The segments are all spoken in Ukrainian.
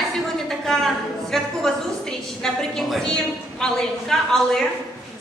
нас сьогодні така святкова зустріч наприкінці маленька, але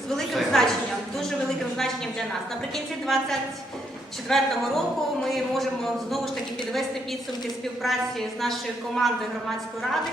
з великим значенням, дуже великим значенням для нас. Наприкінці 24-го року ми можемо знову ж таки підвести підсумки співпраці з нашою командою громадської ради.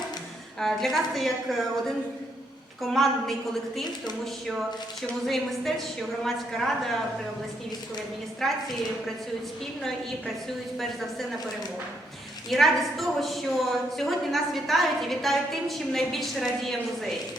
Е, Для нас це як е, один командний колектив, тому що, що музей мистецтв, що громадська рада при обласній військовій адміністрації працюють спільно і працюють перш за все на перемогу. І раді з того, що сьогодні нас вітають і вітають тим, чим найбільше радіє музей.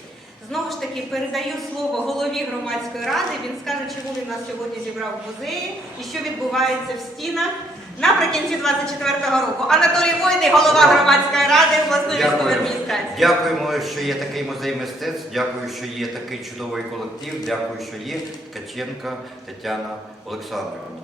Знову ж таки передаю слово голові громадської ради. Він скаже, чому він нас сьогодні зібрав в музеї і що відбувається в стінах наприкінці 24-го року. Анатолій Войний, голова громадської ради обласної військової Дякую. адміністрації. Дякуємо, що є такий музей мистецтв. Дякую, що є такий чудовий колектив. Дякую, що є Ткаченка Тетяна Олександрівна.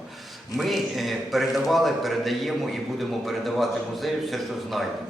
Ми е, передавали, передаємо і будемо передавати музею все, що знайдемо.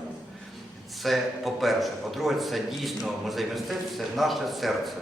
Це по-перше. По-друге, це дійсно музей мистецтв, це наше серце.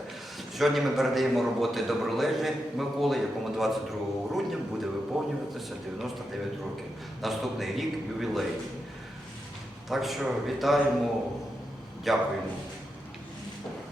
Сьогодні ми передаємо роботи Добролежі Миколи, якому 22 грудня буде виповнюватися 99 років. Наступний рік ювілей. Так що вітаємо, дякуємо.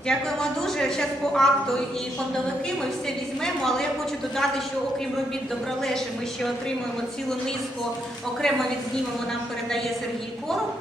Дякуємо дуже. Зараз по акту і фондовики ми все візьмемо, але я хочу додати, що окрім робіт Добролеші, ми ще отримуємо цілу низку, окремо відзнімемо, нам передає Сергій Короб.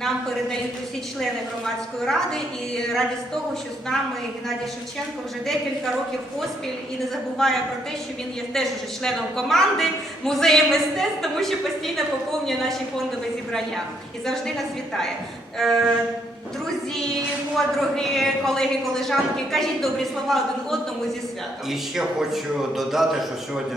Нам передають усі члени громадської ради і раді з того, що з нами Геннадій Шевченко вже декілька років поспіль і не забуває про те, що він є теж уже членом команди музею мистецтв, тому що постійно поповнює наші фондові зібрання і завжди нас вітає. Е, Друзі, подруги, колеги, колежанки, кажіть добрі слова один одному зі святом. І ще хочу додати, що сьогодні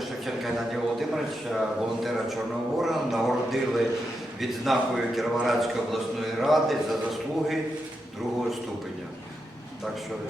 Шевченка Геннадія Володимировича, волонтера Чорного Ворона, нагородили відзнакою Кіровоградської обласної ради за заслуги другого ступеня. Так що ви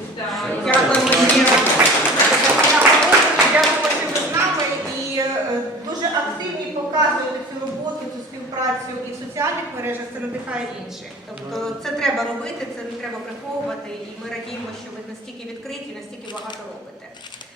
з нами і е, дуже активні показуєте цю роботу, цю співпрацю і в соціальних мережах це надихає інших. Тобто це треба робити, це не треба приховувати, і ми радіємо, що ви настільки відкриті, настільки багато робите.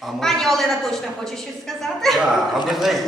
А ми- Пані Олена точно хоче щось сказати. Так, а музей,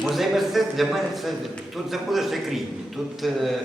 музей мистецтв для мене це тут заходиш як рідні. Тут е,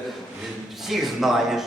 всіх знаєш,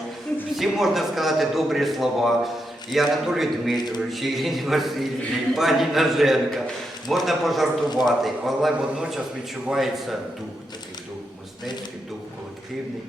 всім можна сказати добрі слова. І Анатолію Дмитровичу, і Ірині Васильівні, і пані Наженка. Можна пожартувати, але водночас відчувається дух, такий дух мистецький, дух колективний,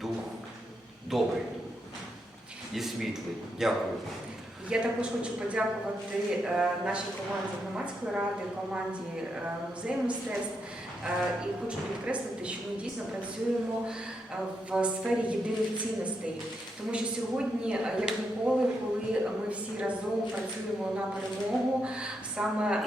дух добрий і світлий. Дякую. Я також хочу подякувати е, нашій команді громадської ради, команді е, музею мистецтв. Е, І хочу підкреслити, що ми дійсно працюємо е, в сфері єдиних цінностей, тому що сьогодні, е, як ніколи, коли ми всі разом працюємо на перемогу, саме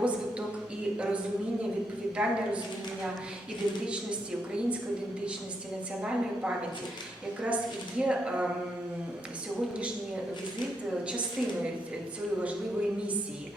розвиток і розуміння, відповідальне розуміння ідентичності, української ідентичності, національної пам'яті, якраз є ем, сьогоднішній візит частиною цієї важливої місії.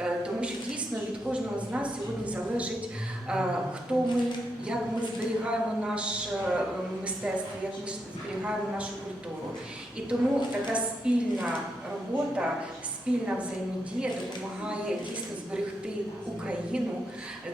Е, Тому що дійсно від кожного з нас сьогодні залежить, е, хто ми, як ми зберігаємо наше мистецтво, як ми зберігаємо нашу культуру. І тому така спільна робота, спільна взаємодія допомагає дійсно зберегти Україну,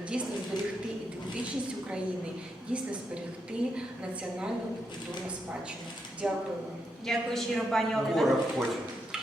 дійсно зберегти ідентичність України, дійсно зберегти національну і культурну спадщину. Дякую вам. Дякую щиро, пані Олена. Короб хоче.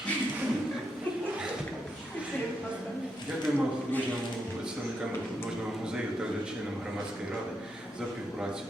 Дякуємо художньому представникам художнього музею, також членам громадської ради за співпрацю,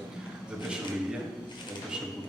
за те, що ви є, за те, що буде.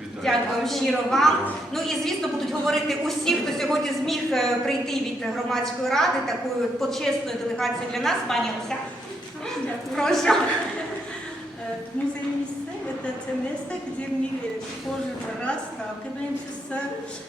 Вітаю. Дякую щиро вам. Ну і звісно будуть говорити усі, хто сьогодні зміг е, прийти від громадської ради, такою почесною делегацією для нас. Пані Ося. Прошу. Э, Музей мистецтв – это те место, где мы кожен раз сталкиваемся с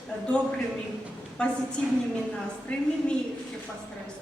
э, добрыми, позитивными настроями. Я постараюсь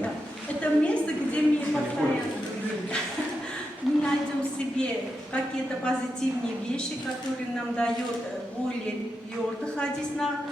да. Это место, где мы постоянно мы найдем в себе какие-то позитивные вещи, которые нам дают э, более твердо ходить на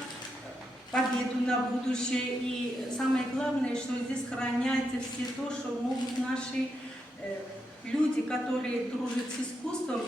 победу на будущее. И самое главное, что здесь храняется все то, что могут наши э, люди, которые дружат с искусством,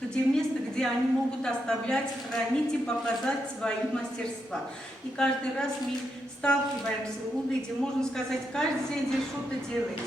где место, где они могут оставлять, хранить и показать свои мастерства. И каждый раз мы сталкиваемся, увидим, можно сказать, каждый день что-то делаете.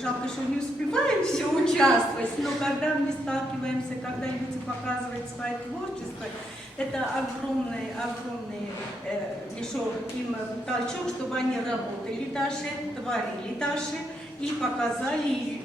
Жалко, что не успеваем все участвовать, но когда мы сталкиваемся, когда люди показывают свое творчество, это огромный, огромный э, еще им толчок, чтобы они работали дальше, творили дальше и показали,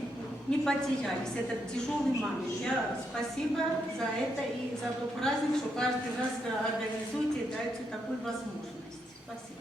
не потерялись. Это тяжелый момент. Я спасибо за это и за тот праздник, что каждый раз организуете и даете такую возможность. Спасибо.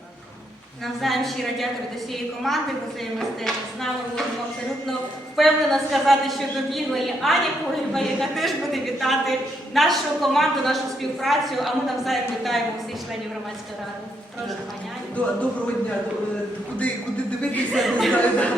Навзаєм щиро дякую від усієї команди музею мистецтв. З нами можемо абсолютно впевнено сказати, що добігла і Аня Погріба, яка теж буде вітати нашу команду, нашу співпрацю. А ми навзаєм вітаємо усіх членів громадської ради. Прошу, пані Аню. До- Доброго дня. До- е, Куди, куди дивитися, не знаю.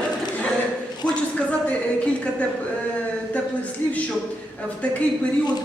Хочу сказати е, кілька е, теплих слів, що е, в такий період,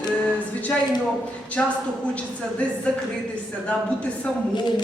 звичайно, часто хочеться десь закритися, да, бути самому,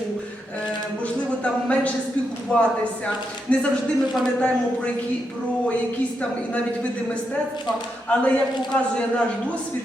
можливо, там менше спілкуватися. Не завжди ми пам'ятаємо про, які, про якісь там і навіть види мистецтва, але як показує наш досвід,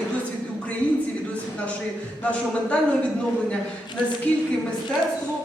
і досвід українців, і досвід нашої, нашого ментального відновлення, наскільки мистецтво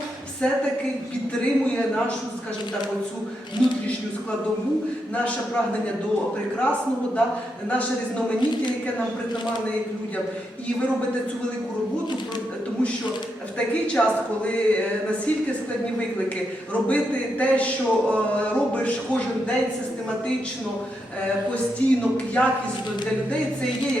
все-таки підтримує нашу, скажімо так, оцю внутрішню складову, наше прагнення до прекрасного, да, наше різноманіття, яке нам притаманне як людям. І ви робите цю велику роботу, про- тому що в такий час, коли е, настільки складні виклики, робити те, що е, робиш кожен день систематично, е, постійно, якісно для людей, це є,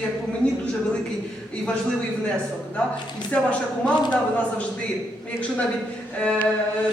як, по мені, дуже великий і важливий внесок. Да? І вся ваша команда, вона завжди, якщо навіть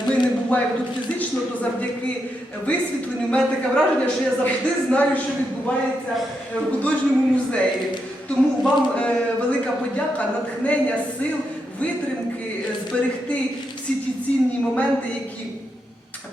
ми не буваємо тут фізично, то завдяки висвітленню в мене таке враження, що я завжди знаю, що відбувається в художньому музеї. Тому вам е, велика подяка, натхнення, сил, витримки, е, зберегти всі ті цінні моменти, які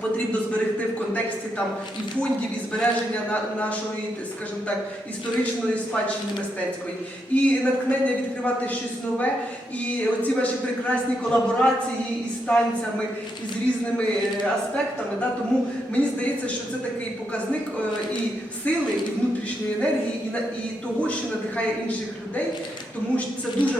потрібно зберегти в контексті там і фондів, і збереження на, нашої, скажімо так, історичної спадщини мистецької, і натхнення відкривати щось нове, і оці ваші прекрасні колаборації із танцями, і з різними е, аспектами. Да? Тому мені здається, що це такий показник е, і сили, і внутрішньої енергії, і, і того, що надихає інших людей, тому що це дуже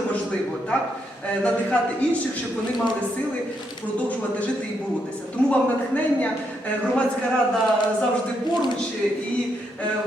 важливо, так? Е, надихати інших, щоб вони мали сили продовжувати жити і боротися. Тому вам натхнення, Е, громадська рада завжди поруч, е, і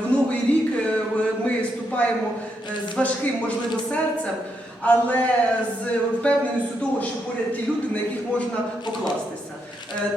в новий рік ми вступаємо е, з важким, можливо, серцем, але з впевненістю того, що поряд ті люди, на яких можна покластися.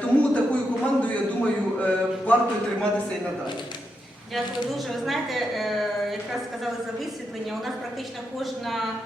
Тому такою командою, я думаю, варто триматися і надалі. Дякую дуже. Ви знаєте, е, якраз сказали за висвітлення. У нас практично кожна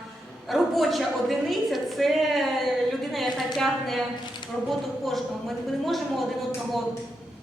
робоча одиниця це людина, яка тягне роботу кожного. Ми не можемо один одного.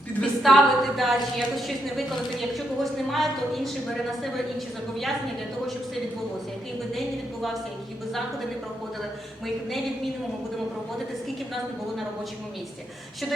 Підставити далі, якось щось не виконати. Якщо когось немає, то інший бере на себе інші зобов'язання для того, щоб все відбулося. Який би день не відбувався, які би заходи не проходили, ми їх не відмінимо, ми будемо проводити, скільки б нас не було на робочому місці. Щодо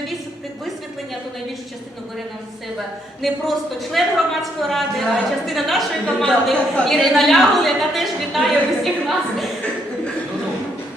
висвітлення, то найбільшу частину бере на себе не просто член громадської ради, а частина нашої команди. Ірина Лягул, яка теж вітає усіх нас.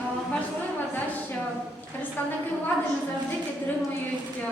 А, Важливо, да, що представники влади не завжди підтримують е,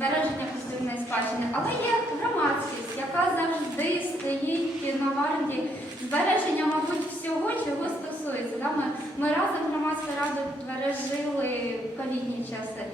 збереження культурної спадщини, але є громадськість, яка завжди стоїть на варті збереження, мабуть, всього, чого стосується. Ми, ми разом громадську раду пережили ковідні часи.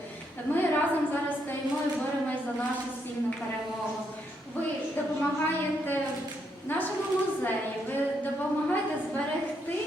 Ми разом зараз стоїмо і боремось за нашу спільну перемогу. Ви допомагаєте нашому музею, ви допомагаєте зберегти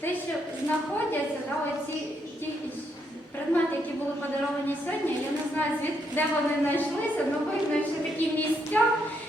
те, що знаходяться, да, оці ті подаровані сьогодні. Я не знаю, звідки де вони знайшлися, але видно, що такі місця,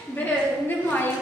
де немає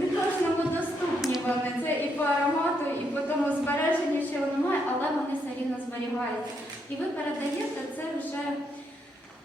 не кожному доступні вони. Це і по аромату, і по тому збереженню, що воно має, але вони все рівно зберігаються. І ви передаєте це вже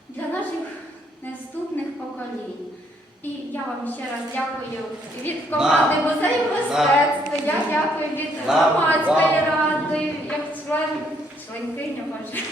для наших наступних поколінь. І я вам ще раз дякую від команди музею мистецтва. Я дякую від громадської ради, як член членкиня боже.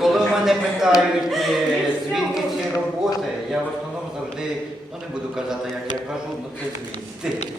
Коли мене питають, е, звідки ці роботи, я в основному завжди, ну не буду казати, як я кажу, ну це звідти.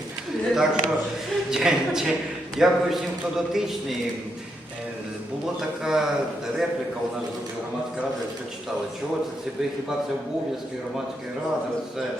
Так що дя- дя- дякую всім, хто дотичний. Е, Була така репліка у нас в групі громадська рада, якщо читали, чого це, це хіба це обов'язки громадської ради, це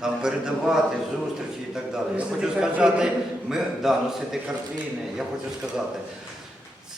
там передавати зустрічі і так далі. Я хочу сказати, ми да, носити картини. Я хочу сказати,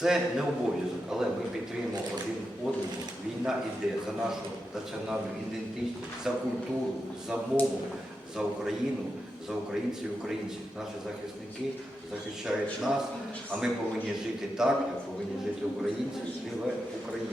це не обов'язок, але ми підтримуємо один одного. Війна йде за нашу національну ідентичність, за культуру, за мову, за Україну, за українців і українців. Наші захисники захищають нас, а ми повинні жити так, як повинні жити українці, живе Україна.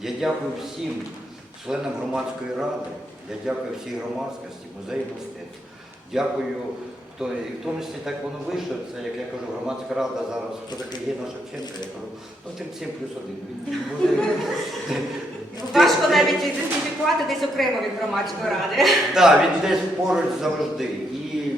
Я дякую всім членам громадської ради, я дякую всій громадськості, музею мистецтв. Дякую, хто і в тому числі так воно вийшло. Це як я кажу, громадська рада зараз. Хто такий Єна Шевченко? Я кажу, ну 37 плюс один. Він буде. Важко навіть ідентифікувати десь окремо від громадської ради. Так, він десь поруч завжди. І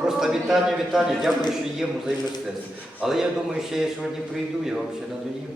просто вітання, вітання. Дякую, що є музей мистецтв. Але я думаю, що я сьогодні прийду, я вам ще надоїм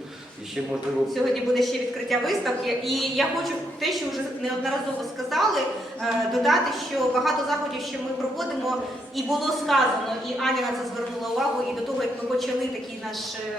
і ще можливо. Сьогодні буде ще відкриття виставки, і я хочу те, що вже неодноразово сказали, е, додати, що багато заходів, що ми проводимо, і було сказано, і Аня на це звернула увагу, і до того, як ми почали такий наш е,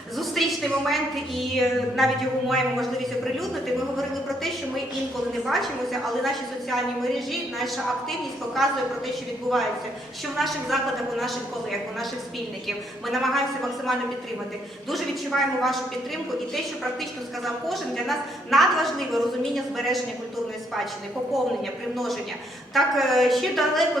зустрічний момент, і навіть його маємо можливість оприлюднити. Ми говорили про те, що ми інколи не бачимося, але наші соціальні мережі, наша активність показує про те, що відбувається, що в наших закладах, у наших колег, у наших спільників. Ми намагаємося максимально підтримати. Дуже відчуваємо вашу підтримку і те, що практично сказав кожен, для нас надважливе розуміння збереження культурної спадщини, поповнення, примноження. Так е, ще далеко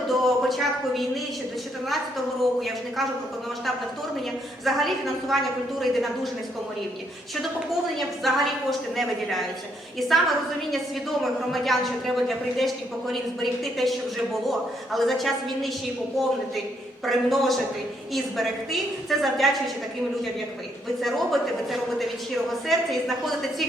до початку війни, ще до 2014 року, я вже не кажу про повномасштабне вторгнення, взагалі фінансування культури йде на дуже низькому рівні. Щодо поповнення, взагалі кошти не виділяються. І саме розуміння свідомих громадян, що треба для прийдешніх поколінь зберегти те, що вже було, але за час війни ще й поповнити, примножити і зберегти, це завдячуючи таким людям, як ви. Ви це робите, ви це робите від щирого серця і знаходите ці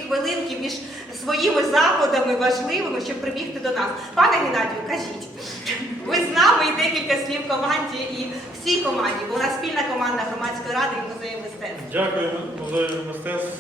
хвилинки між своїми заходами важливими, щоб прибігти до нас. Пане Геннадію, кажіть, ви з нами і декілька слів команді і всій команді, бо у нас спільна команда громадської ради і музею мистецтв. Дякую музею мистецтв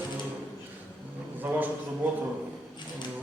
за вашу роботу,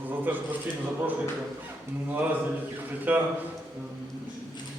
за те, що постійно запрошуєте наразі відкриття.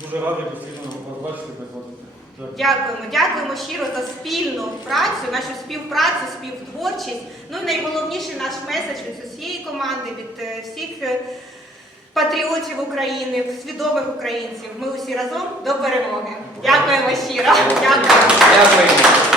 Дуже радий постійно вас бачити приходити. Дякую. Дякуємо, дякуємо щиро за спільну працю, нашу співпрацю, співтворчість. Ну і найголовніший наш меседж від усієї команди, від е, всіх е, патріотів України, свідомих українців. Ми усі разом до перемоги. Дякуємо щиро. Дякуємо. Дякую.